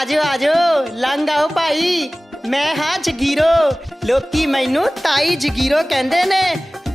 ਆਜੋ ਆਜੋ, ਲੰਘ ਆਓ ਭਾਈ। ਮੈਂ ਹਾਂ ਜਗੀਰੋ। ਲੋਕੀ ਮੈਨੂੰ ਤਾਈ ਜਗੀਰੋ ਕਹਿੰਦੇ ਨੇ।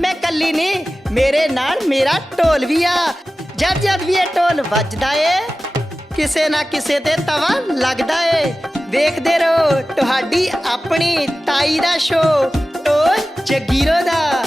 ਮੈਂ ਕੱਲੀ ਨਹੀਂ ਮੇਰੇ ਨਾਲ ਮੇਰਾ ਢੋਲ ਵੀ ਆ। ਜਦ ਜਦ ਵੀ ਇਹ ਢੋਲ ਵੱਜਦਾ ਏ, ਕਿਸੇ ਨਾ ਕਿਸੇ ਤੇ ਤਵਾ ਲੱਗਦਾ ਏ। ਦੇਖਦੇ ਰਹੋ, ਤੁਹਾਡੀ ਆਪਣੀ ਤਾਈ ਦਾ ਸ਼ੋ ਢੋਲ ਜਗੀਰੋ ਦਾ।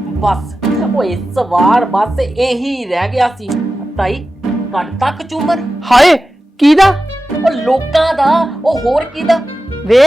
ਬਸ, ਓਏ ਸਵਾਰ ਬਸ, ਇਹੀ ਰਹਿ ਗਿਆ ਸੀ। ਤਾਈ ਕੱਟ ਤੱਕ ਚੁੰਮਰ? ਹਾਏ ਕਿਹਦਾ ਉਹ ਲੋਕਾਂ ਦਾ ਉਹ ਹੋਰ ਕਿਹਦਾ ਵੇ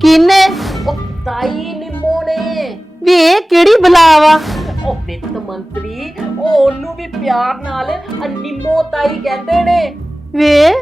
ਕਿਨੇ? ਉਹ ਤਾਈ ਨਿੰਮੋ ਨੇ। ਵੀ ਇਹ ਕਿਹੜੀ ਬਲਾਵਾ? ਉਹ ਵਿੱਤ ਮੰਤਰੀ ਉਹ ਉਹਨੂੰ ਵੀ ਪਿਆਰ ਨਾਲ ਨਿੰਮੋ ਤਾਈ ਕਹਿੰਦੇ ਨੇ। ਵੇ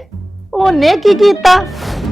ਉਹਨੇ ਕੀ ਕੀਤਾ?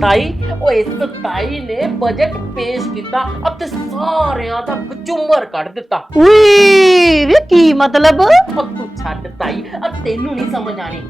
ਤਾਈ ਉਹ ਇਸ ਤਾਈ ਨੇ ਬਜਟ ਪੇਸ਼ ਕੀਤਾ ਅਤੇ ਸਾਰਿਆਂ ਦਾ ਕਚੁੰਮਰ ਕੱਢ ਦਿੱਤਾ। ਉਈ ਵੇ ਕੀ ਮਤਲਬ? ਉਹ ਤੂੰ ਛੱਡ ਤਾਈ ਆ ਤੈਨੂੰ ਨਹੀਂ ਸਮਝ ਆਣੀ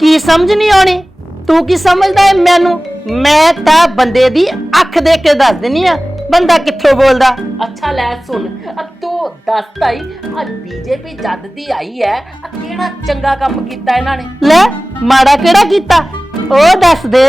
ਕੀ ਸਮਝ ਨਹੀਂ ਆਉਣੀ? ਤੂੰ ਕੀ ਸਮਝਦਾ ਹੈ ਮੈਨੂੰ? ਮੈਂ ਤਾਂ ਬੰਦੇ ਦੀ ਅੱਖ ਦੇਖ ਕੇ ਦੱਸ ਦਿੰਨੀ ਆ ਬੰਦਾ ਕਿੱਥੋਂ ਬੋਲਦਾ? ਅੱਛਾ ਲੈ ਸੁਣ। ਆ ਤੂੰ ਦੱਸ ਤਾਈ ਆ ਬੀਜੇਪੀ ਜਦ ਦੀ ਆਈ ਹੈ ਆ ਕਿਹੜਾ ਚੰਗਾ ਕੰਮ ਕੀਤਾ ਇਹਨਾਂ ਨੇ? ਲੈ ਮਾੜਾ ਕਿਹੜਾ ਕੀਤਾ? ਉਹ ਦੱਸ ਦੇ।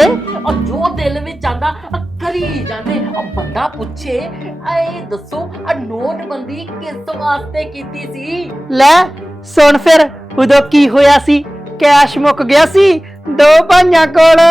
ਆ ਜੋ ਦਿਲ ਵਿੱਚ ਆਂਦਾ ਕਰੀ ਜਾਂਦੇ। ਆ ਬੰਦਾ ਪੁੱਛੇ ਇਹ ਦੱਸੋ ਆ ਨੋਟਬੰਦੀ ਕਿਸ ਵਾਸਤੇ ਕੀਤੀ ਸੀ? ਲੈ ਸੁਣ ਫਿਰ ਉਦੋਂ ਕੀ ਹੋਇਆ ਸੀ? ਕੈਸ਼ ਮੁੱਕ ਗਿਆ ਸੀ ਦੋ ਭਾਈਆਂ ਕੋਲ।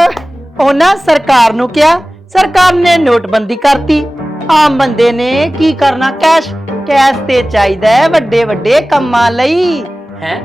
ਉਹਨਾਂ ਸਰਕਾਰ ਨੂੰ ਕਿਹਾ ਸਰਕਾਰ ਨੇ ਨੋਟਬੰਦੀ ਕਰਤੀ। ਆਮ ਬੰਦੇ ਨੇ ਕੀ ਕਰਨਾ ਕੈਸ਼? ਕੈਸ਼ ਤੇ ਚਾਹੀਦਾ ਹੈ ਵੱਡੇ ਵੱਡੇ ਕੰਮਾਂ ਲਈ। ਹੈ?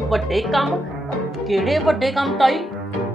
ਵੱਡੇ ਕੰਮ? ਕਿਹੜੇ ਵੱਡੇ ਕੰਮ ਤਾਈ?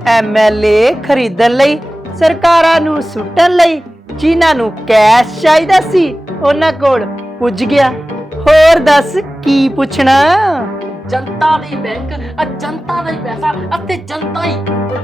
ਐਮਐਲਏ ਖਰੀਦਣ ਲਈ ਸਰਕਾਰਾਂ ਨੂੰ ਸੁੱਟਣ ਲਈ ਜਿਨ੍ਹਾਂ ਨੂੰ ਕੈਸ਼ ਚਾਹੀਦਾ ਸੀ ਉਹਨਾਂ ਕੋਲ ਪੁੱਜ ਗਿਆ। ਹੋਰ ਦੱਸ ਕੀ ਪੁੱਛਣਾ? ਜਨਤਾ ਦੇ ਬੈਂਕ ਆ ਜਨਤਾ ਦਾ ਹੀ ਪੈਸਾ ਅਤੇ ਜਨਤਾ ਹੀ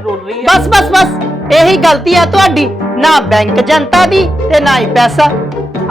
ਰੋਲ ਰਹੀ ਹੈ। ਬਸ ਬਸ ਬਸ ਇਹੀ ਗਲਤੀ ਆ ਤੁਹਾਡੀ। ਨਾ ਬੈਂਕ ਜਨਤਾ ਦੀ ਤੇ ਨਾ ਹੀ ਪੈਸਾ।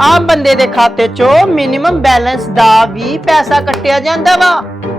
ਆਮ ਬੰਦੇ ਦੇ ਖਾਤੇ ਚੋਂ ਮਿਨੀਮਮ ਬੈਲੈਂਸ ਦਾ ਵੀ ਪੈਸਾ ਕੱਟਿਆ ਜਾਂਦਾ ਵਾ।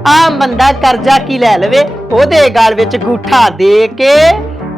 ਆਮ ਬੰਦਾ ਕਰਜ਼ਾ ਕੀ ਲੈ ਲਵੇ, ਉਹਦੇ ਗਾਲ ਵਿੱਚ ਗੂਠਾ ਦੇ ਕੇ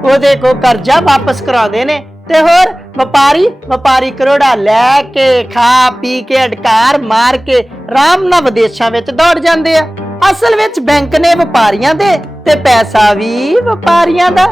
ਉਹਦੇ ਕੋ ਕਰਜ਼ਾ ਵਾਪਸ ਕਰਾਉਂਦੇ ਨੇ। ਤੇ ਹੋਰ ਵਪਾਰੀ ਵਪਾਰੀ ਕਰੋੜਾ ਲੈ ਕੇ, ਖਾ ਪੀ ਕੇ, ਅਡਕਾਰ ਮਾਰ ਕੇ ਆਰਾਮ ਨਾਲ ਵਿਦੇਸ਼ਾਂ ਵਿੱਚ ਦੌੜ ਜਾਂਦੇ ਆ। ਅਸਲ ਵਿੱਚ ਬੈਂਕ ਨੇ ਵਪਾਰੀਆਂ ਦੇ ਤੇ ਪੈਸਾ ਵੀ ਵਪਾਰੀਆਂ ਦਾ।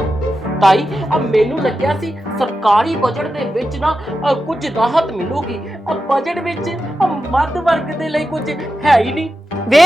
ਤਾਈ ਆ ਮੈਨੂੰ ਲੱਗਿਆ ਸੀ ਸਰਕਾਰੀ ਬਜਟ ਦੇ ਵਿੱਚ ਨਾ ਅ, ਕੁਝ ਰਾਹਤ ਮਿਲੂਗੀ। ਆ ਬਜਟ ਵਿੱਚ ਆ ਮੱਧ ਵਰਗ ਦੇ ਲਈ ਕੁਝ ਹੈ ਹੀ ਨਹੀਂ। ਵੇ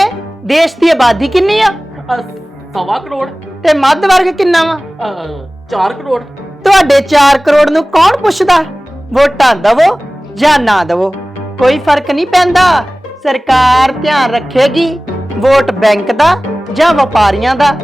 ਦੇਸ਼ ਦੀ ਆਬਾਦੀ ਕਿੰਨੀ ਆ? ਅ, ਸਵਾ ਕਰੋੜ। ਤੇ ਮੱਧ ਵਰਗ ਕਿੰਨਾ ਵਾ? 4 ਕਰੋੜ। ਤੁਹਾਡੇ 4 ਕਰੋੜ ਨੂੰ ਕੌਣ ਪੁੱਛਦਾ? ਵੋਟਾਂ ਦਵੋ ਜਾਂ ਨਾ ਦਵੋ? ਕੋਈ ਫ਼ਰਕ ਨਹੀਂ ਪੈਂਦਾ। ਸਰਕਾਰ ਧਿਆਨ ਰੱਖੇਗੀ ਵੋਟ ਬੈਂਕ ਦਾ ਜਾਂ ਵਪਾਰੀਆਂ ਦਾ।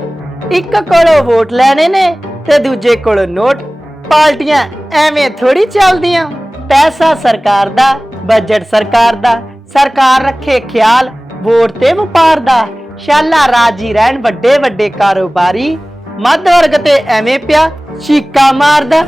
ਇੱਕ ਕੋਲੋਂ ਵੋਟ ਲੈਣੇ ਨੇ ਤੇ ਦੂਜੇ ਕੋਲੋਂ ਨੋਟ ਪਾਰਟੀਆਂ ਐਵੇਂ ਥੋੜੀ ਚੱਲਦੀਆਂ। ਪੈਸਾ ਸਰਕਾਰ ਦਾ ਬਜਟ ਸਰਕਾਰ ਦਾ, ਸਰਕਾਰ ਰੱਖੇ ਖਿਆਲ, ਵੋਟ ਤੇ ਵਪਾਰ ਦਾ। ਸ਼ਾਲਾ ਰਾਜੀ ਰਹਿਣ ਵੱਡੇ ਵੱਡੇ ਕਾਰੋਬਾਰੀ, ਮੱਧ ਵਰਗ ਤੇ ਐਵੇਂ ਪਿਆ, ਚੀਕਾ ਮਾਰਦਾ।